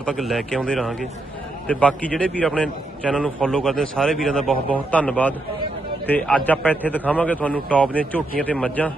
ਤੁਹਾਡੇ ਤੱਕ ਲੈ ਕੇ ਆਉਂਦੇ ਰਹਾਂਗੇ। ਤੇ ਬਾਕੀ ਜਿਹੜੇ ਵੀਰ ਆਪਣੇ ਚੈਨਲ ਨੂੰ ਫੋਲੋ ਕਰਦੇ ਸਾਰੇ ਵੀਰਾਂ ਦਾ ਬਹੁਤ ਬਹੁਤ ਧੰਨਵਾਦ। ਤੇ ਅੱਜ ਆਪਾਂ ਇੱਥੇ ਦਿਖਾਵਾਂਗੇ ਤੁਹਾਨੂੰ ਟੌਪ ਦੀਆਂ ਝੋਟੀਆਂ ਤੇ ਮੱਝਾਂ।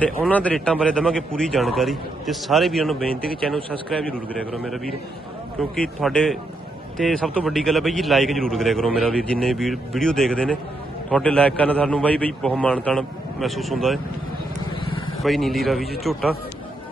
ਤੇ ਉਹਨਾਂ ਦੇ ਰੇਟਾਂ ਬਾਰੇ ਦਵਾਂਗੇ ਪੂਰੀ ਜਾਣਕਾਰੀ। ਤੇ ਸਾਰੇ ਵੀਰਾਂ ਨੂੰ ਬੇਨਤੀ ਕਿ ਚੈਨਲ ਸਬਸਕ੍ਰਾਈਬ ਜ਼ਰੂਰ ਕਰਿਆ ਕਰੋ ਮੇਰਾ ਵੀਰ। ਕਿਉਂਕਿ ਤੁਹਾਡੇ ਤੇ ਸਭ ਤੋਂ ਵੱਡੀ ਗੱਲ ਹੈ ਬਈ ਜੀ ਲਾਈਕ ਜ਼ਰੂਰ ਕਰਿਆ ਕਰੋ ਮੇਰਾ ਵੀਰ। ਜਿੰਨੇ ਵੀਰ ਵੀਡੀਓ ਦੇਖਦੇ ਨੇ, ਤੁਹਾਡੇ ਲਾਈਕ ਕਰਨ ਸਾਨੂੰ ਬਾਈ, ਬਈ ਬਹੁਤ ਮਾਣ ਤਾਣ ਮਹਿਸੂਸ ਹੁੰਦਾ ਹੈ। ਬਈ ਨੀਲੀ ਰਾਵੀ ਜੀ ਝੋਟਾ।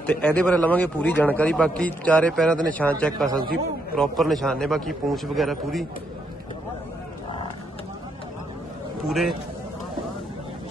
ਤੇ ਇਹਦੇ ਬਾਰੇ ਲਵਾਂਗੇ ਪੂਰੀ ਜਾਣਕਾਰੀ। ਬਾਕੀ ਚਾਰੇ ਪੈਰਾਂ ਦੇ ਨਿਸ਼ਾਨ ਚੈੱਕ ਕਰ ਸਕਦੇ ਤੁਸੀਂ। ਪ੍ਰੋਪਰ ਨਿਸ਼ਾਨ ਨੇ ਬਾਕੀ ਪੂੰਛ ਵਗੈਰਾ ਪੂਰੀ। ਪੂਰੇ।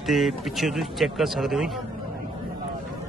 ਤੇ ਪਿੱਛੇ ਤੁਸੀਂ ਚੈੱਕ ਕਰ ਸਕਦੇ ਹੋ ਜੀ।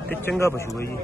ਤੇ ਚੰਗਾ ਪਸ਼ੂ ਹੈ ਜੀ।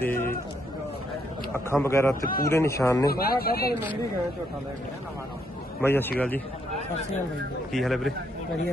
ਤੇ ਅੱਖਾਂ ਵਗੈਰਾ ਤੇ ਪੂਰੇ ਨਿਸ਼ਾਨ ਨੇ। ਬਾਈ ਸਤਿ ਸ਼੍ਰੀ ਅਕਾਲ ਜੀ। ਕੀ ਹਾਲ ਹੈ ਵੀਰੇ?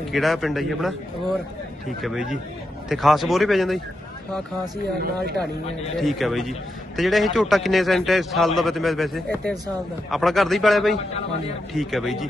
ਕਿਹੜਾ ਪਿੰਡ ਹੈ ਜੀ ਆਪਣਾ? ਹੋਰ? ਠੀਕ ਹੈ ਬਾਈ ਜੀ। ਤੇ ਖਾਸ ਬੋਰੇ ਪੈ ਜਾਂਦਾ ਜੀ? ਖਾ ਖਾਸੀ ਆ ਨਾਲ ਢਾਣੀ ਹੈ ਠੀਕ ਹੈ ਬਾਈ ਜੀ। ਤੇ ਜਿਹੜਾ ਇਹ ਝੋਟਾ ਕਿੰਨੇ ਸੈਂਟ ਸਾਲ ਦਾ ਵੈਸੇ ਇਹ 3 ਸਾਲ ਦਾ। ਆਪਣਾ ਘਰ ਦਾ ਹੀ ਪਾਲਿਆ ਬਾਈ? ਠੀਕ ਹੈ ਬਾਈ ਜੀ।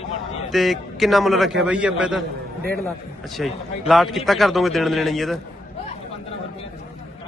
ਤੇ ਕਿੰਨਾ ਮੁੱਲ ਰੱਖਿਆ ਬਾਈ ਆਪਾਂ ਇਹਦਾ? 1.5 ਲੱਖ। ਅੱਛਾ ਜੀ। ਲਾਟ ਕਿੱਤਾ ਕਰ ਦੋਗੇ ਦੇਣ ਲੈਣਾ ਜੀ ਇਹਦਾ?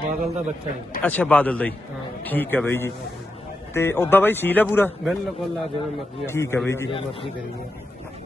ਬਾਦਲ ਦਾ ਬੱਚਾ ਹੈ। ਅੱਛਾ ਬਾਦਲ ਦਾ ਹੀ। ਹਾਂ। ਠੀਕ ਹੈ ਬਾਈ ਜੀ। ਤੇ ਉਦਾਂ ਬਾਈ ਸੀਲ ਹੈ ਪੂਰਾ? ਬਿਲਕੁਲ ਆ ਜਿਵੇਂ ਮਰਜ਼ੀ ਆ। ਠੀਕ ਹੈ ਬਾਈ ਜੀ। ਜੋ ਮਰਜ਼ੀ ਕਰੀਏ।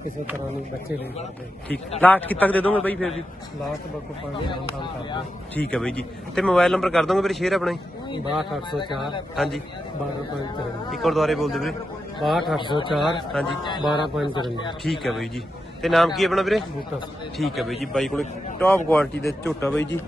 ਕਿਸੇ ਤਰ੍ਹਾਂ ਦੀ ਬੱਚੇ ਨਹੀਂ ਕਰਦੇ ਠੀਕ। ਲਾਟ ਕਿੱਤਾ ਦੇ ਦੋਗੇ ਬਾਈ ਫਿਰ ਵੀ? ਲਾਸਟ ਬੱਕੋ ਪਾਣੀ ਕੰਮ ਕੰਮ ਕਰਦੇ ਠੀਕ ਹੈ ਬਾਈ ਜੀ। ਤੇ ਮੋਬਾਈਲ ਨੰਬਰ ਕਰ ਦੋਗੇ ਵੀਰੇ ਸ਼ੇਅਰ ਆਪਣਾ ਜੀ? 62804 ਹਾਂਜੀ। 12553 ਇੱਕ ਵਾਰ। ਦੁਬਾਰੇ ਬੋਲ ਦਿਓ ਵੀਰੇ 62804 ਹਾਂਜੀ 12553 ਠੀਕ ਹੈ ਬਾਈ ਜੀ। ਤੇ ਨਾਮ ਕੀ ਹੈ ਆਪਣਾ ਵੀਰੇ? ਬੂਟਾ। ਠੀਕ ਹੈ ਬਾਈ ਜੀ। ਬਾਈ ਕੋਲੇ ਟੌਪ ਕੁਆਲਿਟੀ ਦੇ ਝੋਟਾ ਬਾਈ ਜੀ।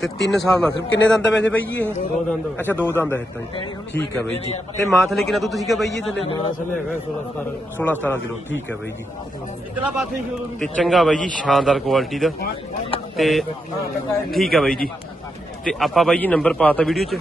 ਤੇ 3 ਸਾਲ ਦਾ ਸਿਰਫ। ਕਿੰਨੇ ਦੰਦ ਆ ਵੈਸੇ ਬਾਈ ਜੀ ਇਹ? ਦੋ ਦੰਦ ਅੱਛਾ ਦੋ ਦੰਦ ਹੈ ਤਾਂ ਜੀ। ਠੀਕ ਹੈ ਬਾਈ ਜੀ। ਤੇ ਮਾਂ ਥਲੇ ਕਿੰਨਾ ਦੁੱਧ ਸੀਗਾ ਬਾਈ ਜੀ ਥੱਲੇ? ਮਾਸ ਲੈ ਹੈਗਾ 16 17 16 17 ਕਿਲੋ ਠੀਕ ਹੈ ਬਾਈ ਜੀ। ਤੇ ਚੰਗਾ ਬਾਈ ਜੀ ਸ਼ਾਨਦਾਰ ਕੁਆਲਿਟੀ ਦਾ। ਤੇ ਠੀਕ ਹੈ ਬਾਈ ਜੀ। ਤੇ ਆਪਾਂ ਬਾਈ ਜੀ ਨੰਬਰ ਪਾਤਾ ਵੀਡੀਓ 'ਚ।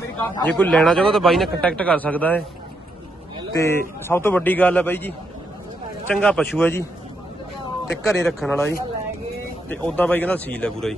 ਜੇ ਕੋਈ ਲੈਣਾ ਚਾਹੁੰਦਾ ਤਾਂ ਬਾਈ ਨਾਲ ਕੰਟੈਕਟ ਕਰ ਸਕਦਾ ਹੈ। ਤੇ ਸਭ ਤੋਂ ਵੱਡੀ ਗੱਲ ਹੈ ਬਾਈ ਜੀ ਚੰਗਾ ਪਸ਼ੂ ਹੈ ਜੀ। ਤੇ ਘਰੇ ਰੱਖਣ ਵਾਲਾ ਜੀ। ਤੇ ਉਦਾਂ ਬਾਈ ਕਹਿੰਦਾ ਸੀਲ ਹੈ ਪੂਰਾ ਜੀ।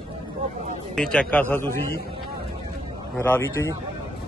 ਇਹ ਚੈੱਕ ਕਰ ਸਕਦੇ ਤੁਸੀਂ ਜੀ। ਰਾਵੀ 'ਚ ਜੀ।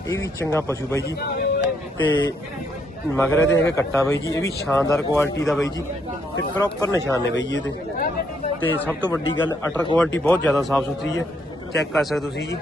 ਇਹ ਵੀ ਚੰਗਾ ਪਸ਼ੂ ਬਾਈ ਜੀ। ਤੇ ਮਗਰ ਇਹਦੇ ਹੈਗਾ ਕੱਟਾ ਬਾਈ ਜੀ। ਇਹ ਵੀ ਸ਼ਾਨਦਾਰ ਕੁਆਲਿਟੀ ਦਾ ਬਾਈ ਜੀ। ਤੇ ਪ੍ਰੋਪਰ ਨਿਸ਼ਾਨ ਨੇ ਬਾਈ ਜੀ ਇਹਦੇ। ਤੇ ਸਭ ਤੋਂ ਵੱਡੀ ਗੱਲ ਅਟਰ ਕੁਆਲਿਟੀ ਬਹੁਤ ਜ਼ਿਆਦਾ ਸਾਫ਼ ਸੁਥਰੀ ਹੈ। ਚੈੱਕ ਕਰ ਸਕਦੇ ਤੁਸੀਂ ਜੀ।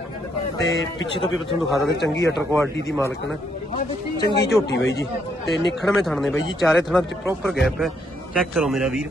ਤੇ ਪਿੱਛੇ ਤੋਂ ਵੀ ਤੁਹਾਨੂੰ ਦਿਖਾ ਦਿੰਦਾ, ਚੰਗੀ ਅਟਰ ਕੁਆਲਿਟੀ ਦੀ ਮਾਲਕਣ ਹੈ ਚੰਗੀ ਝੋਟੀ ਬਾਈ ਜੀ। ਤੇ ਨਿਖੜਵੇਂ ਥਣ ਨੇ ਬਾਈ ਜੀ। ਚਾਰੇ ਥਣਾਂ ਵਿੱਚ ਪ੍ਰੋਪਰ ਗੈਪ ਹੈ। ਚੈੱਕ ਕਰੋ ਮੇਰਾ ਵੀਰ।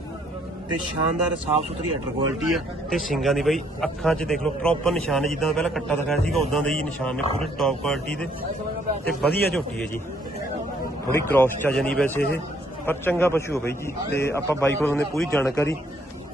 ਤੇ ਸ਼ਾਨਦਾਰ ਸਾਫ਼ ਸੁਥਰੀ ਅਟਰ ਕੁਆਲਿਟੀ ਆ ਤੇ ਸਿੰਗਾਂ ਦੀ ਬਾਈ ਅੱਖਾਂ 'ਚ ਦੇਖ ਲਓ ਪ੍ਰੋਪਰ ਨਿਸ਼ਾਨ ਜਿੱਦਾਂ ਪਹਿਲਾਂ ਕੱਟਾ ਦਿਖਾਇਆ ਸੀਗਾ ਉਦਾਂ ਦੇ ਹੀ ਨਿਸ਼ਾਨ ਨੇ ਪੂਰੇ ਟੌਪ ਕੁਆਲਿਟੀ ਦੇ ਤੇ ਵਧੀਆ ਝੋਟੀ ਹੈ ਜੀ। ਥੋੜੀ ਕ੍ਰੋਸ ਚ ਆ ਜਾਂਦੀ ਵੈਸੇ ਇਹ, ਪਰ ਚੰਗਾ ਪਸ਼ੂ ਹੈ ਬਾਈ ਜੀ, ਤੇ ਆਪਾਂ ਬਾਈ ਕੋਲ ਹੁੰਦੇ ਪੂਰੀ ਜਾਣਕਾਰੀ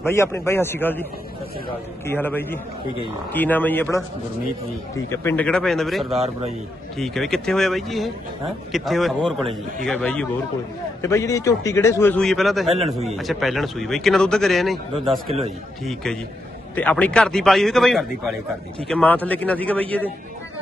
ਬਾਈ ਆਪਣੇ ਬਾਈ ਸਤਿ ਸ਼੍ਰੀ ਅਕਾਲ ਜੀ। ਸਤਿ ਸ਼੍ਰੀ ਅਕਾਲ ਜੀ। ਕੀ ਹਾਲ ਹੈ ਬਾਈ ਜੀ? ਠੀਕ ਹੈ ਜੀ। ਕੀ ਨਾਮ ਹੈ ਜੀ ਆਪਣਾ? ਗੁਰਮੀਤ ਜੀ। ਠੀਕ ਹੈ। ਪਿੰਡ ਕਿਹੜਾ ਪੈ ਜਾਂਦਾ ਵੀਰੇ? ਸਰਦਾਰਪੁਰਾ ਜੀ। ਠੀਕ ਹੈ ਬਈ ਕਿੱਥੇ ਹੋਇਆ ਬਾਈ ਜੀ ਇਹ? ਹੈ? ਕਿੱਥੇ ਹੋਇਆ? ਹੋਰ ਕੋਲੇ ਜੀ। ਠੀਕ ਹੈ ਬਾਈ ਜੀ ਹੋਰ ਕੋਲ। ਤੇ ਬਾਈ ਜਿਹੜੀ ਇਹ ਝੋਟੀ ਕਿਹੜੇ ਸੂਏ ਸੂਈ ਹੈ ਪਹਿਲਾਂ ਤਾਂ? ਪਹਿਲਣ ਸੂਈ ਹੈ ਅੱਛਾ ਪਹਿਲਣ ਸੂਈ ਬਾਈ। ਕਿੰਨਾ ਦੁੱਧ ਕਰਿਆ ਨੇ ਦੋ 10 ਕਿਲੋ ਜੀ। ਠੀਕ ਹੈ ਜੀ। ਤੇ ਆਪਣੀ ਘਰ ਦੀ ਪਾਲੀ ਹੋਈ ਕਿ ਬਾਈ? ਘਰ ਦੀ ਪਾਲੇ ਘਰ ਦੀ ਠੀਕ ਹੈ ਮਾਂ ਥੱਲੇ ਕਿੰਨਾ ਸੀਗਾ ਬਾਈ ਇਹਦੇ?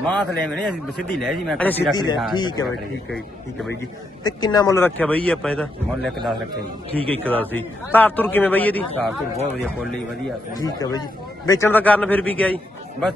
ਮਾਂ ਥਲੇ ਮੇਰੇ ਅਸੀਂ ਸਿੱਧੀ ਲੈ ਜੀ ਮੈਂ ਅੱਛਾ ਸਿੱਧੀ ਲੈ ਠੀਕ ਹੈ ਬਾਈ ਠੀਕ ਹੈ ਜੀ, ਠੀਕ ਹੈ ਬਾਈ ਜੀ। ਤੇ ਕਿੰਨਾ ਮੁੱਲ ਰੱਖਿਆ ਬਾਈ ਜੀ ਆਪਾਂ ਇਹਦਾ? ਮੁੱਲ ਇੱਕ 10 ਰੱਖੇ ਜੀ। ਠੀਕ ਹੈ ਇੱਕ ਦਾ ਸੀ ਧਾਰ ਤੁਰ ਕਿਵੇਂ ਬਾਈ ਇਹਦੀ? ਸਾਫ਼ ਤੋਂ ਬਹੁਤ ਵਧੀਆ ਕੋਲੀ ਵਧੀਆ। ਠੀਕ ਹੈ ਬਾਈ ਜੀ। ਵੇਚਣ ਦਾ ਕਾਰਨ ਫਿਰ ਵੀ ਗਿਆ ਜੀ? ਬਸ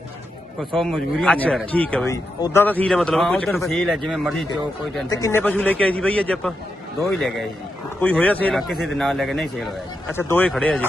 ਕੋਈ ਸੌ ਮਜਬੂਰੀਆਂ ਅੱਛਾ ਠੀਕ ਹੈ ਬਾਈ। ਉਦਾਂ ਤਾਂ ਸੀਲ ਹੈ ਮਤਲਬ ਕੋਈ ਚੱਕਰ ਸੇਲ ਹੈ ਜਿਵੇਂ ਮਰਜ਼ੀ ਚੋ ਕੋਈ ਤੇ ਟੈਨਸ਼ਨ ਕਿੰਨੇ ਪਸ਼ੂ ਲੈ ਕੇ ਆਏ ਸੀ ਬਾਈ ਅੱਜ ਆਪਾਂ? ਦੋ ਹੀ ਲੈ ਗਏ ਜੀ ਕੋਈ ਹੋਇਆ ਸੇਲ? ਕਿਸੇ ਦੇ ਨਾਲ ਲੈ ਕੇ ਨਹੀਂ ਸੇਲ ਹੋਇਆ। ਜੀ ਅੱਛਾ ਦੋਏ ਖੜੇ ਆ ਜੀ।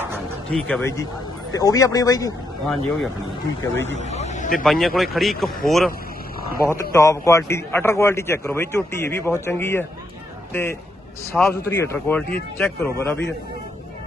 ਠੀਕ ਹੈ ਬਾਈ ਜੀ। ਤੇ ਉਹ ਵੀ ਆਪਣੀ ਬਾਈ ਜੀ? ਹਾਂਜੀ ਉਹ ਵੀ ਆਪਣੀ। ਠੀਕ ਹੈ ਬਾਈ ਜੀ। ਤੇ ਬਾਈਆਂ ਕੋਲੇ ਖੜੀ ਇੱਕ ਹੋਰ ਬਹੁਤ ਟੌਪ ਕੁਆਲਿਟੀ ਦੀ ਅਟਰ ਕੁਆਲਿਟੀ ਚੈੱਕ ਕਰੋ ਬਾਈ, ਝੋਟੀ ਇਹ ਵੀ ਬਹੁਤ ਚੰਗੀ ਹੈ ਤੇ ਸਾਫ਼ ਸੁਥਰੀ ਅਟਰ ਕੁਆਲਿਟੀ ਚੈੱਕ ਕਰੋ ਬਰਾ ਵੀਰ।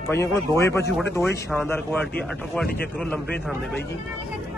ਬਾਈਆਂ ਕੋਲ ਦੋਏ ਪਸ਼ੂ ਖੜੇ ਦੋਏ ਸ਼ਾਨਦਾਰ ਕੁਆਲਿਟੀ ਅਟਰ ਕੁਆਲਿਟੀ ਚੈੱਕ ਕਰੋ, ਲੰਬੇ ਥਣ ਦੇ ਬਾਈ ਜੀ।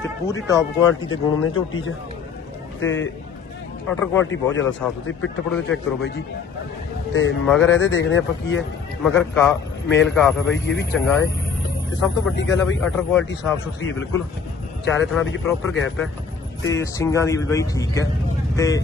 ਤੇ ਪੂਰੀ ਟੌਪ ਕੁਆਲਿਟੀ ਦੇ ਗੁਣ ਨੇ ਝੋਟੀ 'ਚ। ਤੇ ਅਟਰ ਕੁਆਲਿਟੀ ਬਹੁਤ ਜ਼ਿਆਦਾ ਸਾਫ਼ ਸੁਥਰੀ, ਪਿੱਠ ਪੜੇ ਚੈੱਕ ਕਰੋ ਬਾਈ ਜੀ। ਤੇ ਮਗਰ ਇਹਦੇ ਦੇਖਦੇ ਆਪਾਂ ਕੀ ਹੈ, ਮਗਰ ਕਾ, ਮੇਲ ਕਾਫ ਹੈ ਬਾਈ ਜੀ, ਇਹ ਵੀ ਚੰਗਾ ਹੈ। ਤੇ ਸਭ ਤੋਂ ਵੱਡੀ ਗੱਲ ਹੈ ਬਾਈ ਅਟਰ ਕੁਆਲਿਟੀ ਸਾਫ਼ ਸੁਥਰੀ ਹੈ ਬਿਲਕੁਲ। ਚਾਰੇ ਥਣਾਂ ਦੀ ਪ੍ਰੋਪਰ ਗੈਪ ਹੈ ਤੇ ਸਿੰਗਾਂ ਦੀ ਵੀ ਬਾਈ ਠੀਕ ਹੈ ਤੇ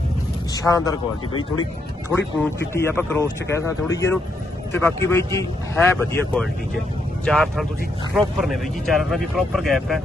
ਸ਼ਾਨਦਾਰ ਕੁਆਲਿਟੀ ਬਾਈ ਥੋੜੀ ਥੋੜੀ ਪੂੰਛ ਚਿੱਟੀ ਆ, ਆਪਾਂ ਕਰੋਸ ਚ ਕਹਿ ਸਕਦੇ ਥੋੜੀ ਜਿਹੀ ਇਹਨੂੰ ਤੇ ਬਾਕੀ ਬਾਈ ਜੀ ਹੈ ਵਧੀਆ ਕੁਆਲਿਟੀ ਚ। ਚਾਰ ਥਾਂ ਤੁਸੀਂ ਪ੍ਰੋਪਰ ਨੇ ਬਾਈ ਜੀ ਚਾਰਾਂ ਥਾਂ ਵੀ ਪ੍ਰੋਪਰ ਗੈਪ ਹੈ।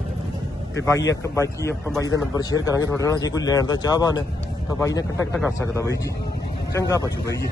ਤੇ ਬਾਈ ਇੱਕ ਬਾਕੀ ਆਪਾਂ ਬਾਈ ਦਾ ਨੰਬਰ ਸ਼ੇਅਰ ਕਰਾਂਗੇ ਤੁਹਾਡੇ ਨਾਲ ਜੇ ਕੋਈ ਲੈਣ ਦਾ ਚਾਹਵਾਨ ਹੈ ਤਾਂ ਬਾਈ ਨਾਲ ਕੰਟੈਕਟ ਕਰ ਸਕਦਾ ਬਾਈ ਜੀ। ਚੰਗਾ ਪਸ਼ੂ ਬਾਈ ਜੀ।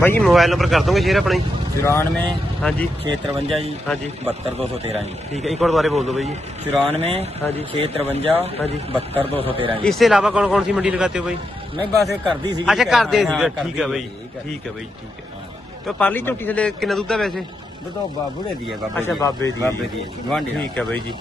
ਬਾਈ ਜੀ ਮੋਬਾਈਲ ਨੰਬਰ ਕਰ ਦੋਗੇ ਸ਼ੇਅਰ ਆਪਣਾ ਜੀ 94 ਹਾਂਜੀ। 653 ਜੀ ਹਾਂਜੀ। 72213 ਜੀ। ਠੀਕ ਹੈ ਇੱਕ ਵਾਰ ਦੁਬਾਰੇ ਬੋਲ ਦਿਓ ਬਾਈ ਜੀ। 94 ਹਾਂਜੀ। 653 ਹਾਂਜੀ। 72213 ਜੀ। ਇਸ ਤੋਂ ਇਲਾਵਾ ਕੌਣ ਕੌਣ ਸੀ ਮੰਡੀ ਲਗਾਤੇ ਹੋ ਬਾਈ? ਮੈਂ ਬਸ ਇਹ ਕਰਦੀ ਸੀ ਅੱਛਾ ਕਰਦੇ ਸੀਗਾ। ਠੀਕ ਹੈ ਬਾਈ। ਠੀਕ ਹੈ। ਬਾਈ ਠੀਕ ਹੈ। ਤੇ ਪਰਲੀ ਝੋਟੀ ਥੱਲੇ ਕਿੰਨਾ ਦੁੱਧ ਹੈ ਵੈਸੇ? ਦੁੱਧ ਬਾਬੂੜੇ ਦੀ ਹੈ ਬਾਬੇ ਅੱਛਾ ਬਾਬੇ ਦੀ ਬਾਬੇ ਦੀ ਗਵਾਂਢੀ ਠੀਕ ਹੈ ਬਾਈ ਜੀ।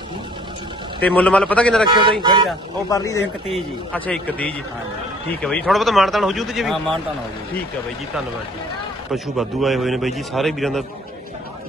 ਤੇ ਮੁੱਲ ਮਾਲ ਪਤਾ ਕਿੰਨਾ ਰੱਖਿਆ ਉਹਦਾ ਜੀ? ਉਹ ਪਰਲੀ ਦੇ। 31 ਜੀ। ਅੱਛਾ 31 ਜੀ। ਠੀਕ ਹੈ ਬਾਈ ਥੋੜਾ ਬਹੁਤ ਮਾਨਤਾਨ ਹੋ ਜੂ ਤੇ ਜੀ ਵੀ? ਹਾਂ ਮਾਨਤਾਨ ਹੋ ਜੂ। ਠੀਕ ਹੈ ਬਾਈ ਜੀ ਧੰਨਵਾਦ ਜੀ। ਪਸ਼ੂ ਵਾਧੂ ਆਏ ਹੋਏ ਨੇ ਬਾਈ ਜੀ ਸਾਰੇ ਵੀਰਾਂ ਦਾ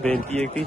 ਬੇਨਤੀ ਹੈ ਕਿ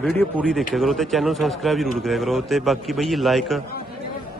ਵੀਡੀਓ ਪੂਰੀ ਦੇਖਿਆ ਕਰੋ ਤੇ ਚੈਨਲ ਸਬਸਕ੍ਰਾਈਬ ਜ਼ਰੂਰ ਕਰਿਆ ਕਰੋ ਤੇ ਬਾਕੀ ਬਾਈ ਲਾਈਕ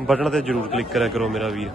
ਬਟਨ ਤੇ ਜ਼ਰੂਰ ਕਲਿੱਕ ਕਰਿਆ ਕਰੋ ਮੇਰਾ ਵੀਰ।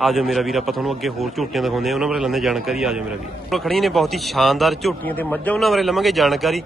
ਆਜੋ ਮੇਰਾ ਵੀਰ ਆਪਾਂ ਤੁਹਾਨੂੰ ਅੱਗੇ ਹੋਰ ਝੋਟੀਆਂ ਦਿਖਾਉਂਦੇ ਆ ਉਹਨਾਂ ਬਾਰੇ ਲੈਂਦੇ ਜਾਣਕਾਰੀ ਆਜੋ ਮੇਰਾ ਵੀਰ। ਖੜੀਆਂ ਨੇ ਬਹੁਤ ਹੀ ਸ਼ਾਨਦਾਰ ਝੋਟੀਆਂ ਤੇ ਮੱਝਾਂ ਉਹਨਾਂ ਬਾਰੇ ਲਵਾਂਗੇ ਜਾਣਕਾਰੀ।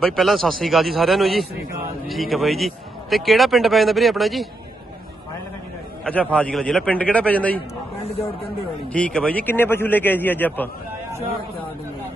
ਬਾਈ ਪਹਿਲਾਂ ਸਤਿ ਸ੍ਰੀ ਅਕਾਲ ਜੀ ਸਾਰਿਆਂ ਨੂੰ ਜੀ। ਠੀਕ ਹੈ ਬਾਈ ਜੀ। ਤੇ ਕਿਹੜਾ ਪਿੰਡ ਪੈ ਜਾਂਦਾ ਵੀਰੇ ਆਪਣਾ ਜੀ? ਅੱਛਾ ਫਾਜ਼ਿਲਕਾ ਜ਼ਿਲ੍ਹਾ। ਪਿੰਡ ਕਿਹੜਾ ਪੈ ਜਾਂਦਾ ਜੀ? ਪਿੰਡ ਜੋੜ ਕੰਡੇ ਵਾਲੀ ਠੀਕ ਹੈ ਬਾਈ ਜੀ ਕਿੰਨੇ ਪਸ਼ੂ ਲੈ ਕੇ ਆਏ ਸੀ ਅੱਜ ਆਪਾਂ?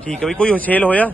ਠੀਕ ਹੈ ਬਈ ਕੋਈ ਸੇਲ ਹੋਇਆ?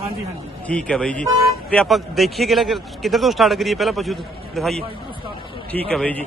ਹਾਂਜੀ ਹਾਂਜੀ। ਠੀਕ ਹੈ ਬਾਈ ਜੀ। ਤੇ ਆਪਾਂ ਦੇਖੀਏ ਕਿ ਕਿੱਧਰ ਤੋਂ ਸਟਾਰਟ ਕਰੀਏ ਪਹਿਲਾਂ ਪਸ਼ੂ ਦਿਖਾਈਏ। ਠੀਕ ਹੈ ਬਾਈ ਜੀ।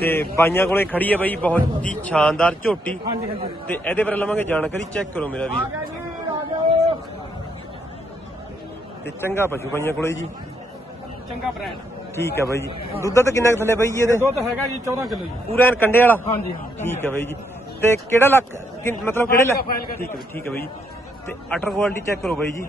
ਤੇ ਬਾਈਆਂ ਕੋਲੇ ਖੜੀ ਹੈ ਬਾਈ ਬਹੁਤ ਹੀ ਸ਼ਾਨਦਾਰ ਝੋਟੀ। ਹਾਂਜੀ ਹਾਂਜੀ। ਤੇ ਇਹਦੇ ਬਾਰੇ ਲਵਾਂਗੇ ਜਾਣਕਾਰੀ ਚੈੱਕ ਕਰੋ ਮੇਰਾ ਵੀਰ। ਤੇ ਚੰਗਾ ਪਸ਼ੂ ਬਾਈਆਂ ਕੋਲੇ ਜੀ। ਚੰਗਾ ਬ੍ਰਾਂਡ ਠੀਕ ਹੈ ਬਾਈ ਜੀ। ਦੁੱਧ ਤਾਂ ਕਿੰਨਾ ਕੁ ਥੱਲੇ ਬਾਈ ਜੀ ਇਹਦੇ? ਦੁੱਧ ਹੈਗਾ ਜੀ 14 ਕਿਲੋ ਜੀ। ਪੂਰਾ ਕੰਡੇ ਵਾਲਾ? ਹਾਂਜੀ ਠੀਕ ਹੈ ਬਾਈ ਜੀ। ਤੇ ਕਿਹੜਾ ਲੱਕ ਕਿ- ਮਤਲਬ ਕਿਹੜੇ ਲੱਕ ਠੀਕ ਹੈ ਠੀਕ ਹੈ ਬਾਈ। ਜੀ ਤੇ ਅਟਰ ਕੁਆਲਿਟੀ ਚੈੱਕ ਕਰੋ ਬਾਈ ਜੀ।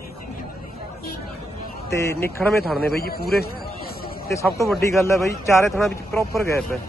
ਤੇ ਨਿਖੜਵੇਂ ਥਾਣੇ ਬਾਈ ਜੀ ਪੂਰੇ। ਤੇ ਸਭ ਤੋਂ ਵੱਡੀ ਗੱਲ ਹੈ ਬਾਈ ਚਾਰੇ ਥਾਣਾ ਵਿੱਚ ਪ੍ਰੋਪਰ ਗੈਪ ਹੈ।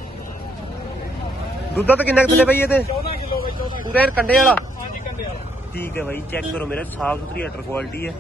ਦੁੱਧ ਤਾਂ ਕਿੰਨਾ ਕੁ ਥੱਲੇ ਬਾਈ ਇਹਦੇ? 14 ਕਿਲੋ ਬਈ 14 ਪੂਰਾ ਐਨ ਕੰਡੇ ਵਾਲਾ? ਹਾਂਜੀ ਕੰਡੇ ਵਾਲਾ। ਠੀਕ ਹੈ ਬਾਈ ਚੈੱਕ ਕਰੋ ਮੇਰੇ ਸਾਫ਼ ਸੁਥਰੀ ਅਟਰ ਕੁਆਲਿਟੀ ਹੈ।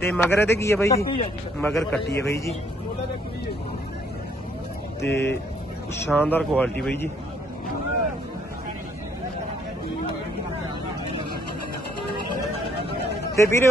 ਤੇ ਮਗਰ ਇਹਦੇ ਕੀ ਹੈ ਬਾਈ ਕੱਟੀ ਜੀ ਹੈ ਜੀ ਮਗਰ ਕੱਟੀ ਹੈ ਬਾਈ ਜੀ। ਉਹਦਾ ਤੇ ਕੁੜੀ ਹੈ ਜੀ। ਤੇ ਸ਼ਾਨਦਾਰ ਕੁਆਲਿਟੀ ਬਾਈ ਜੀ। ਤੇ ਵੀਰ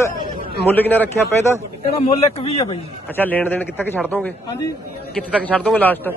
ਮੁੱਲ ਕਿੰਨਾ ਰੱਖਿਆ ਆਪਾਂ ਇਹਦਾ? ਇਹਦਾ ਮੁੱਲ ਇੱਕ ਵੀ ਹੈ ਬਈ। ਅੱਛਾ ਲੈਣ ਦੇਣ ਕਿੱਥੇ ਤੱਕ ਛੱਡ ਦੋਗੇ? ਹਾਂਜੀ। ਕਿੱਥੇ ਤੱਕ ਛੱਡ ਦੋਗੇ ਲਾਸਟ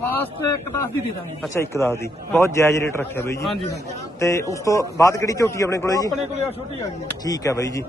ਲਾਸਟ ਇੱਕ ਦਸ ਦੀ ਦੇ ਦਾਂਗੇ। ਅੱਛਾ ਇੱਕ ਦੱਸ ਦੀ। ਬਹੁਤ ਜਾਇਜ਼ ਰੇਟ ਰੱਖਿਆ ਬਾਈ ਜੀ। ਹਾਂਜੀ ਹਾਂਜੀ। ਤੇ ਉਸ ਤੋਂ ਬਾਅਦ ਕਿਹੜੀ ਝੋਟੀ ਆਪਣੇ ਕੋਲੇ ਜੀ? ਆਪਣੇ ਕੋਲੇ ਆ ਛੋਟੀ ਆ ਗਈ ਠੀਕ ਹੈ ਬਾਈ ਜੀ।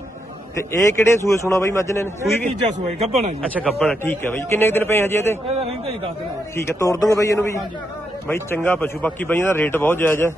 ਤੇ ਇਹ ਕਿਹੜੇ ਸੂਏ ਸੁਣਾ ਬਾਈ ਮੱਝ ਨੇ? ਸੂਈ ਵੀ? ਤੀਜਾ ਸੂਆ ਗੱਬਣ ਆ ਜੀ। ਅੱਛਾ ਗੱਬਣ ਠੀਕ ਹੈ ਬਾਈ। ਕਿੰਨੇ ਦਿਨ ਪਏ ਹਜੇ ਇਹਦੇ? ਇਹਦਾ ਰਹਿੰਦਾ ਹੀ ਦੱਸ ਦੇਣਾ ਠੀਕ ਹੈ ਤੋਰ ਦੋਗੇ ਬਾਈ ਇਹਨੂੰ ਵੀ? ਹਾਂਜੀ। ਬਾਈ ਚੰਗਾ ਪਸ਼ੂ ਬਾਕੀ ਬਾਈਆਂ ਦਾ ਰੇਟ ਬਹੁਤ ਜਾਇਜ਼ ਹੈ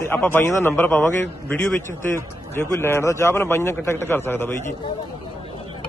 ਤੇ ਆਪਾਂ ਬਾਈਆਂ ਦਾ ਨੰਬਰ ਪਾਵਾਂਗੇ ਵੀਡੀਓ ਵਿੱਚ ਤੇ ਜੇ ਕੋਈ ਲੈਣ ਦਾ ਚਾਹ ਬਣਾ ਬਾਈਆਂ ਨਾਲ ਕੰਟੈਕਟ ਕਰ ਸਕਦਾ ਬਾਈ ਜੀ।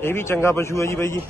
ਇਹ ਵੀ ਚੰਗਾ ਪਸ਼ੂ ਹੈ ਜੀ ਬਾਈ ਜੀ।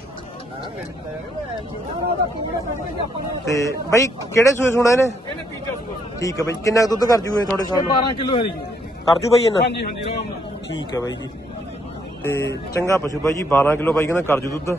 ਤੇ ਬਾਈ ਕਿਹੜੇ ਸੂਏ ਸੁਣਾ ਇਹਨੇ? ਠੀਕ ਹੈ ਬਾਈ ਕਿੰਨਾ ਦੁੱਧ ਕਰ ਜੂ ਇਹ ਤੁਹਾਡੇ ਸਾਹਮਣੇ 12 ਕਿਲੋ ਹੈ ਜੀ। ਕਰ ਜੂ ਬਾਈ ਇਹਨਾਂ? ਹਾਂਜੀ ਹਾਂਜੀ ਆਰਾਮ ਨਾਲ। ਠੀਕ ਹੈ ਬਾਈ ਜੀ। ਤੇ ਚੰਗਾ ਪਸ਼ੂ ਬਾਈ ਜੀ 12 ਕਿਲੋ ਬਾਈ ਕਹਿੰਦਾ ਕਰ ਜੂ ਦੁੱਧ।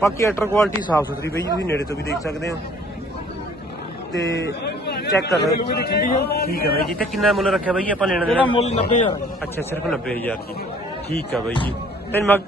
ਬਾਕੀ ਅਟਰ ਕੁਆਲਿਟੀ ਸਾਫ਼ ਸੁਥਰੀ ਬਾਈ ਜੀ ਤੁਸੀਂ ਨੇੜੇ ਤੋਂ ਵੀ ਦੇਖ ਸਕਦੇ ਹੋ। ਤੇ ਚੈੱਕ ਕਰ ਲਓ ਦੀ ਹੈ। ਠੀਕ ਹੈ ਬਾਈ ਜੀ ਤੇ ਕਿੰਨਾ ਮੁੱਲ ਰੱਖਿਆ ਬਾਈ ਜੀ ਆਪਾਂ ਲੈਣ ਇਹਦਾ ਮੁੱਲ 90000 ਅੱਛਾ ਸਿਰਫ 90000 ਜੀ। ਠੀਕ ਹੈ ਬਾਈ ਜੀ। ਤੇ ਮਗ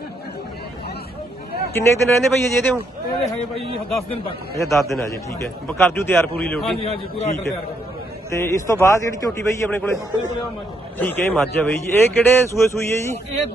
ਕਿੰਨੇ ਦਿਨ ਰਹਿੰਦੇ ਬਾਈ ਅਜੇ ਇਹਦੇ ਹੁਣ? ਇਹਦੇ ਹੈਗੇ ਬਾਈ 10 ਦਿਨ ਬਾਕੀ। ਅੱਛਾ 10 ਦਿਨ ਆ ਜੀ ਠੀਕ ਹੈ। ਬ- ਕਰ ਜੂ ਤਿਆਰ ਪੂਰੀ ਲੋਟੀ ਹਾਂਜੀ ਹਾਂਜੀ ਪੂਰਾ ਆਰਡਰ ਠੀਕ ਤਿਆਰ ਹੈ ਕਰੋ ਤੇ ਇਸ ਤੋਂ ਬਾਅਦ ਜਿਹੜੀ ਝੋਟੀ ਬਾਈ ਜੀ ਆਪਣੇ ਕੋਲੇ? ਆਪਣੇ ਕੋਲੇ ਆ ਮੱਝ। ਠੀਕ ਹੈ ਇਹ ਮੱਝ ਆ ਬਾਈ ਜੀ। ਇਹ ਕਿਹੜੇ ਸੂਏ ਸੂਈ ਹੈ ਜੀ? ਇਹ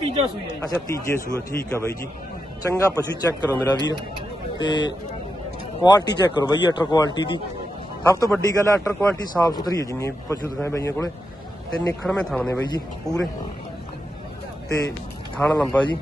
ਤੀਜਾ ਸੂਆ ਹੈ ਜੀ। ਅੱਛਾ ਤੀਜੇ ਸੂਏ ਠੀਕ ਆ ਬਾਈ ਜੀ। ਚੰਗਾ ਪਸ਼ੂ ਚੈੱਕ ਕਰੋ ਮੇਰਾ ਵੀਰ। ਤੇ ਕੁਆਲਿਟੀ ਚੈੱਕ ਕਰੋ ਬਾਈ ਅਟਰ ਕੁਆਲਿਟੀ ਦੀ। ਸਭ ਤੋਂ ਵੱਡੀ ਗੱਲ ਹੈ ਅਟਰ ਕੁਆਲਿਟੀ ਸਾਫ਼ ਸੁਥਰੀ ਹੈ ਜਿੰਨੀ ਪਸ਼ੂ ਦਿਖਾਏ ਬਾਈਆਂ ਕੋਲੇ। ਤੇ ਨਿਖੜਵੇਂ ਥਣ ਨੇ ਬਾਈ ਜੀ, ਪੂਰੇ। ਤੇ ਥਣ ਲੰਬਾ ਜੀ।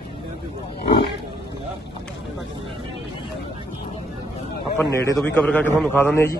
ਆਪਾਂ ਨੇੜੇ ਤੋਂ ਵੀ ਕਵਰ ਕਰਕੇ ਤੁਹਾਨੂੰ ਦਿਖਾ ਦਿੰਦੇ ਆ ਜੀ।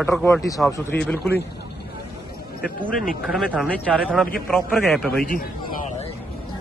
ਅਟਰ ਕੁਆਲਿਟੀ ਸਾਫ਼ ਸੁਥਰੀ ਹੈ ਬਿਲਕੁਲ ਹੀ। ਤੇ ਪੂਰੇ ਨਿਖੜਵੇਂ ਥਣ ਨੇ, ਚਾਰੇ ਥਣਾਂ ਵਿੱਚ ਪ੍ਰੋਪਰ ਗੈਪ ਹੈ ਬਾਈ ਜੀ।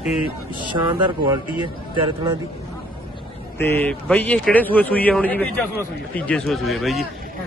ਤੇ ਸ਼ਾਨਦਾਰ ਕੁਆਲਿਟੀ ਹੈ ਚਾਰੇ ਥਣਾਂ ਦੀ। ਤੇ ਬਾਈ ਇਹ ਕਿਹੜੇ ਸੂਏ ਸੂਈ ਹੈ ਹੁਣ ਜੀ? ਤੀਜਾ ਸੂਆ ਸੂਈ ਹੈ ਤੀਜੇ ਸੂਏ ਸੂਏ ਬਾਈ ਜੀ।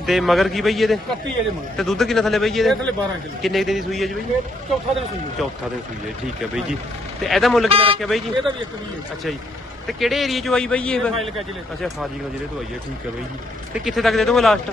ਤੇ ਮਗਰ ਕੀ ਬਾਈ ਇਹਦੇ? ਹੈ ਜੀ ਮਗਰ। ਤੇ ਦੁੱਧ ਕਿੰਨਾ ਥੱਲੇ ਬਾਈ ਇਹਦੇ? ਥਲੇ 12 ਕਿਲੋ। ਕਿੰਨੇ ਕੁ ਦਿਨ ਦੀ ਸੂਈ ਹੈ ਜੀ ਬਾਈ? ਇਹ ਚੌਥਾ ਦਿਨ ਸੂਈ ਚੌਥਾ ਦਿਨ ਸੂਈ ਹੈ ਠੀਕ ਹੈ ਬਾਈ ਜੀ। ਤੇ ਇਹਦਾ ਮੁੱਲ ਕਿੰਨਾ ਰੱਖਿਆ ਬਾਈ ਜੀ? ਇਹਦਾ ਵੀ ਇੱਕ ਵੀ ਹੈ ਅੱਛਾ ਜੀ। ਤੇ ਕਿਹੜੇ ਏਰੀਆ ਚੋਂ ਆਈ ਬਾਈ ਇਹ? ਫਾਈਲ ਕਾ ਜ਼ਿਲ੍ਹੇ ਤੋਂ। ਅੱਛਾ ਫਾਜ਼ਿਲਕਾ ਜ਼ਿਲ੍ਹੇ ਤੋਂ ਆਈ ਹੈ ਠੀਕ ਹੈ ਬਾਈ ਜੀ। ਤੇ ਕਿੱਥੇ ਤੱਕ ਦੇ ਦੋਗੇ ਲਾਸਟ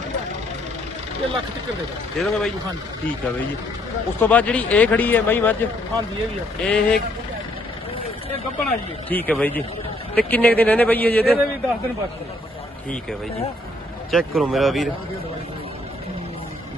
ਇਹ ਲੱਖ ਟਿੱਕਰ ਦੇ ਦਾ ਦੇ ਦੋਗੇ ਬਾਈ ਜੀ? ਠੀਕ ਹੈ ਬਾਈ ਜੀ। ਉਸ ਤੋਂ ਬਾਅਦ ਜਿਹੜੀ ਇਹ ਖੜੀ ਹੈ ਬਾਈ ਮੱਝ? ਹਾਂਜੀ ਇਹ ਵੀ ਹੈ ਇਹ ਗੱਬਣ। ਠੀਕ ਹੈ ਬਾਈ ਜੀ। ਤੇ ਕਿੰਨੇ ਕੁ ਦਿਨ ਰਹਿੰਦੇ ਬਾਈ ਇਹ ਇਹਦੇ ਇਹਦੇ ਵੀ 10 ਦਿਨ ਬਾਕੀ ਹੈ। ਠੀਕ ਹੈ ਬਾਈ ਜੀ। ਚੈੱਕ ਕਰੋ ਮੇਰਾ ਵੀਰ।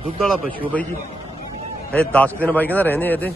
ਦੁੱਧ ਵਾਲਾ ਪਸ਼ੂ ਹੈ ਬਾਈ ਜੀ। ਇਹ 10 ਦਿਨ ਬਾਈ ਕਹਿੰਦਾ ਰਹਿੰਦੇ ਆ ਇਹਦੇ।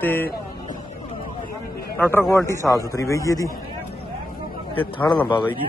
ਤੇ ਅਲਟਰ ਕੁਆਲਿਟੀ ਸਾਫ਼ ਸੁਥਰੀ ਬਾਈ ਜੀ ਇਹਦੀ। ਤੇ ਥਣ ਲੰਬਾ ਬਾਈ ਜੀ।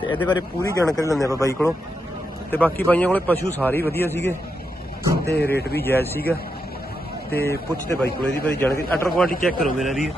ਤੇ ਇਹਦੇ ਬਾਰੇ ਪੂਰੀ ਜਾਣਕਾਰੀ ਲੈਂਦੇ ਆਪਾਂ ਬਾਈ ਕੋਲੋਂ। ਤੇ ਬਾਕੀ ਬਾਈਆਂ ਕੋਲੇ ਪਸ਼ੂ ਸਾਰੇ ਹੀ ਵਧੀਆ ਸੀਗੇ। ਤੇ ਰੇਟ ਵੀ ਜਾਇਜ਼ ਸੀਗਾ। ਤੇ ਪੁੱਛਦੇ ਬਾਈ ਕੋਲੇ ਇਹਦੀ ਬਾਰੇ ਜਾਣਕਾਰੀ ਅਟਰ ਕੁਆਲਿਟੀ ਚੈੱਕ ਕਰੋ ਮੇਰਾ ਵੀਰ।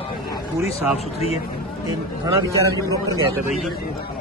ਪੂਰੀ ਸਾਫ਼ ਸੁਥਰੀ ਹੈ। ਤੇ ਥਣਾ ਵਿਚਾਰਾ ਵੀ ਪ੍ਰੋਪਰ ਗਿਆ ਤੇ ਬਾਈ ਜੀ।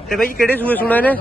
ਤੇ ਬਾਈ ਜੀ ਕਿਹੜੇ ਸੂਏ ਸੁਣਾ ਇਹਨੇ?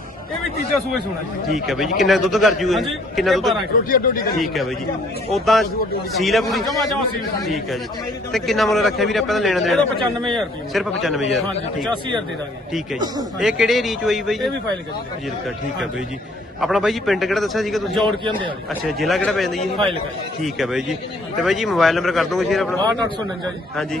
ਇਹ ਵੀ ਤੀਜਾ ਸੂਏ ਸੋਣਾ ਜੀ। ਠੀਕ ਹੈ ਬਾਈ ਜੀ ਕਿੰਨਾ ਦੁੱਧ ਕਰ ਜੂਗਾ? ਹਾਂਜੀ ਕਿੰਨਾ ਇਹ ਦੁੱਧ 12 ਰੋਟੀ ਅੱਡੋ ਠੀਕ ਹੈ ਬਾਈ ਜੀ। ਉਦਾਂ ਸੀਲ ਹੈ ਪੂਰੀ? ਜਮਾ ਜਮਾ ਸੀ ਠੀਕ ਹੈ ਜੀ। ਤੇ ਕਿੰਨਾ ਮੁੱਲ ਰੱਖਿਆ ਵੀਰ ਆਪਾਂ ਦਾ ਲੈਣਾ ਦੇਣਾ? 95000 ਰੁਪਏ ਸਿਰਫ 95000 ਹਾਂਜੀ ਠੀਕ। 85000 ਦੇ ਦਾਂਗੇ ਠੀਕ ਹੈ ਜੀ। ਇਹ ਕਿਹੜੇ ਰੀਚ ਹੋਈ ਬਾਈ ਇਹ ਜੀ ਵੀ ਫਾਈਲ ਕਰ ਜੀ ਠੀਕ ਹੈ ਬਾਈ ਜੀ। ਆਪਣਾ ਬਾਈ ਜੀ ਪਿੰਡ ਕਿਹੜਾ ਦੱਸਿਆ ਸੀਗਾ ਤੁਸੀਂ? ਜੋੜ ਕੇ ਅੰਦੇ ਵਾਲੀ ਅੱਛਾ ਜ਼ਿਲ੍ਹਾ ਕਿਹੜਾ ਪੈਂਦਾ ਜੀ ਇਹ? ਫਾਈਲ ਕਰ। ਠੀਕ ਹੈ ਬਾਈ ਜੀ। ਤੇ ਬਾਈ ਜੀ ਮੋਬਾਈਲ ਨੰਬਰ ਕਰ ਦੋਗੇ ਸ਼ੇਅਰ ਆਪਣਾ? 62849 ਜੀ। ਹਾਂਜੀ।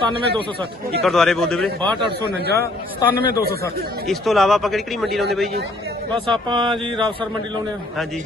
97260 ਇੱਕ ਵਾਰ ਦੁਬਾਰੇ ਬੋਲ ਦਿਓ ਵੀਰੇ 62849 97260 ਇਸ ਤੋਂ ਇਲਾਵਾ ਆਪਾਂ ਕਿਹੜੀ ਕਿਹੜੀ ਮੰਡੀ ਲਾਉਂਦੇ ਬਾਈ ਜੀ? ਬਸ ਆਪਾਂ ਜੀ ਰਾਵਸਰ ਮੰਡੀ ਲਾਉਣੇ ਆ। ਹਾਂਜੀ।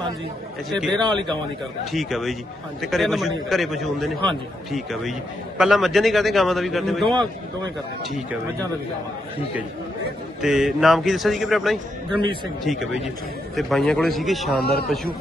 ਹਾਂਜੀ। ਤੇ ਕਿ- ਬੇਰਾਂ ਵਾਲੀ ਗਾਵਾਂ ਦੀ ਕਰਦੇ ਠੀਕ ਹੈ ਬਾਈ ਜੀ। ਹਾਂਜੀ, ਤੇ ਘਰੇ ਤਿੰਨ ਪਸ਼ੂ ਮੰਡੀਆਂ। ਘਰੇ ਪਸ਼ੂ ਹੁੰਦੇ ਨੇ? ਹਾਂਜੀ। ਠੀਕ ਹੈ ਬਾਈ ਜੀ। ਪਹਿਲਾਂ ਮੱਝਾਂ ਦੀ ਕਰਦੇ ਗਾਵਾਂ ਦਾ ਵੀ ਕਰਦੇ ਬਾਈ? ਦੋਵਾਂ ਦੋਵੇਂ ਕਰਦੇ। ਠੀਕ ਹੈ ਬਾਈ ਮੱਝਾਂ ਦਾ ਵੀ ਗਾਵਾਂ ਠੀਕ ਹੈ ਜੀ। ਤੇ ਨਾਮ ਕੀ ਦੱਸਿਆ ਸੀ ਕਿ ਵੀਰੇ ਆਪਣਾ ਜੀ? ਗਰਮੀਤ ਸਿੰਘ। ਠੀਕ ਹੈ ਬਾਈ ਜੀ। ਤੇ ਬਾਈਆਂ ਕੋਲੇ ਸੀਗੇ ਸ਼ਾਨਦਾਰ ਪਸ਼ੂ।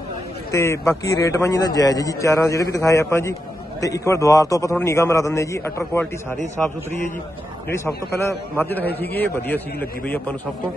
ਤੇ ਬਾਕੀ ਰੇਟ ਬਾਈਆਂ ਦਾ ਜਾਇਜ਼ ਹੈ ਜੀ ਚਾਰਾਂ ਜਿਹੜੇ ਵੀ ਦਿਖਾਏ ਆਪਾਂ ਜੀ। ਤੇ ਇੱਕ ਵਾਰ ਦੁਆਰ ਤੋਂ ਆਪਾਂ ਥੋੜਾ ਨਿਗਾਹ ਮਰਾ ਦਿੰਦੇ ਜੀ। ਅਟਰ ਕੁਆਲਿਟੀ ਸਾਰੀ ਸਾਫ਼ ਸੁਥਰੀ ਹੈ ਜੀ। ਜਿਹੜੀ ਸਭ ਤੋਂ ਪਹਿਲਾਂ ਮੱਝ ਦਿਖਾਈ ਸੀਗੀ ਇਹ ਵਧੀਆ ਸੀਗੀ ਲੱਗੀ ਬਈ ਆਪਾਂ ਨੂੰ ਸਭ ਤੋਂ।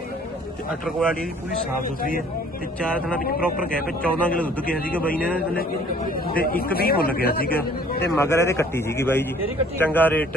ਤੇ ਅਟਰ ਕੁਆਲਿਟੀ ਦੀ ਪੂਰੀ ਸਾਫ਼ ਸੁਥਰੀ ਹੈ। ਤੇ ਚਾਰ ਥਣਾ ਵਿੱਚ ਪ੍ਰੋਪਰ ਗੈਪ ਹੈ। 14 ਕਿਲੋ ਦੁੱਧ ਕਿਹਾ ਸੀਗਾ ਬਾਈ ਨੇ ਥੱਲੇ ਤੇ ਇੱਕ ਵੀ ਮੁੱਲ ਗਿਆ ਸੀਗਾ। ਤੇ ਮਗਰ ਇਹਦੇ ਕੱਟੀ ਸੀਗੀ ਬਾਈ ਜੀ। ਚੰਗਾ ਰੇਟ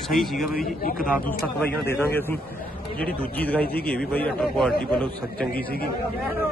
ਸਹੀ ਸੀਗਾ ਬਾਈ ਜੀ। ਇੱਕ 10 ਦੂਸ ਤੱਕ ਬਾਈ ਨੂੰ ਦੇ ਦਾਂਗੇ ਅਸੀਂ। ਜਿਹੜੀ ਦੂਜੀ ਦਿਖਾਈ ਸੀਗੀ, ਇਹ ਵੀ ਬਾਈ ਅਟਰ ਕੁਆਲਿਟੀ ਵੱਲੋਂ ਸੱਚ ਚੰਗੀ ਸੀਗੀ।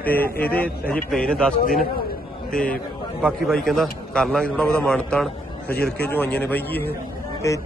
ਤੇ ਇਹਦੇ ਹਜੇ ਪਏ ਨੇ 10 ਦਿਨ। ਤੇ ਬਾਕੀ ਬਾਈ ਕਹਿੰਦਾ ਕਰ ਲਾਂਗੇ ਥੋੜਾ ਬਹੁਤਾ ਮਾਣ ਤਾਣ ਹਜਿਲਕੇ ਚੋਂ ਆਈਆਂ ਨੇ ਬਾਈ ਜੀ ਇਹ। ਤੇ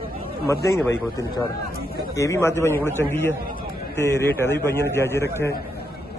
ਮੱਝਾਂ ਹੀ ਨੇ ਬਾਈ ਕੋਲ ਤਿੰਨ ਚਾਰ ਤੇ ਇਹ ਵੀ ਮੱਝ ਬਾਈਆਂ ਕੋਲ ਚੰਗੀ ਹੈ ਤੇ ਰੇਟ ਇਹਦਾ ਵੀ ਬਾਈਆਂ ਨੇ ਜਾਇਜ਼ ਰੱਖਿਆ ਹੈ।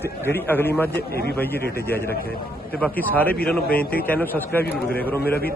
ਤੇ ਜਿਹੜੀ ਅਗਲੀ ਮੱਝ, ਇਹ ਵੀ ਬਾਈ ਜੀ ਰੇਟ ਜਾਇਜ਼ ਰੱਖਿਆ ਹੈ। ਤੇ ਬਾਕੀ ਸਾਰੇ ਵੀਰਾਂ ਨੂੰ ਬੇਨਤੀ ਚੈਨਲ ਸਬਸਕ੍ਰਾਈਬ ਜ਼ਰੂਰ ਕਰਿਆ ਕਰੋ। ਮੇਰਾ ਵੀਰ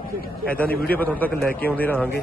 ਐਦਾਂ ਦੀ ਵੀਡੀਓ ਆਪਾਂ ਤੁਹਾਡੇ ਤੱਕ ਲੈ ਕੇ ਆਉਂਦੇ ਰਹਾਂਗੇ।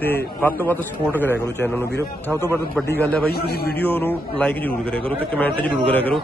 ਤੇ ਵੱਧ ਤੋਂ ਵੱਧ ਸਪੋਰਟ ਕਰਿਆ ਕਰੋ ਚੈਨਲ ਨੂੰ ਵੀਰ। ਸਭ ਤੋਂ ਵੱਧ ਵੱਡੀ ਗੱਲ ਹੈ ਬਾਈ, ਤੁਸੀਂ ਵੀਡੀਓ ਨੂੰ ਲਾਈਕ ਜ਼ਰੂਰ ਕਰਿਆ ਕਰੋ ਤੇ ਕਮੈਂਟ ਜ਼ਰੂਰ ਕਰਿਆ ਕਰੋ।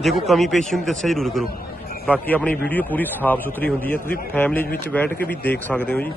ਜੇ ਕੋਈ ਕਮੀ ਪੇਸ਼ੀ ਹੁੰਦੀ ਦੱਸਿਆ ਜ਼ਰੂਰ ਕਰੋ। ਬਾਕੀ ਆਪਣੀ ਵੀਡੀਓ ਪੂਰੀ ਸਾਫ਼ ਸੁਥਰੀ ਹੁੰਦੀ ਹੈ। ਤੁਸੀਂ ਫੈਮਿਲੀ ਵਿੱਚ ਬੈਠ ਕੇ ਵੀ ਦੇਖ ਸਕਦੇ ਹੋ ਜੀ।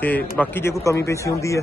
ਤੇ ਬਾਕੀ ਜੇ ਕੋਈ ਕਮੀ ਪੇਸ਼ੀ ਹੁੰਦੀ ਹੈ,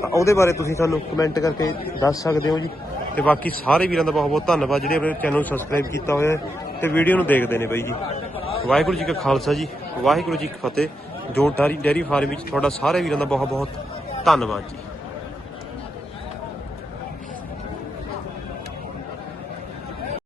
ਤਾਂ ਉਹਦੇ ਬਾਰੇ ਤੁਸੀਂ ਸਾਨੂੰ ਕਮੈਂਟ ਕਰਕੇ ਦੱਸ ਸਕਦੇ ਹੋ ਜੀ। ਤੇ ਬਾਕੀ ਸਾਰੇ ਵੀਰਾਂ ਦਾ ਬਹੁਤ ਬਹੁਤ ਧੰਨਵਾਦ ਜਿਹੜੇ ਆਪਣੇ ਚੈਨਲ ਨੂੰ ਸਬਸਕ੍ਰਾਈਬ ਕੀਤਾ ਹੋਇਆ ਹੈ। ਤੇ ਵੀਡੀਓ ਨੂੰ ਦੇਖਦੇ ਨੇ ਬਾਈ ਜੀ। ਵਾਹਿਗੁਰੂ ਜੀ ਕਾ ਖਾਲਸਾ ਜੀ। ਵਾਹਿਗੁਰੂ ਜੀ ਕੀ ਫਤਿਹ। ਜੋ ਡੈਰੀ ਫਾਰਮ ਵਿੱਚ ਤੁਹਾਡਾ ਸਾਰੇ ਵੀਰਾਂ ਦਾ ਬਹੁਤ ਬਹੁਤ ਧੰਨਵਾਦ ਜੀ।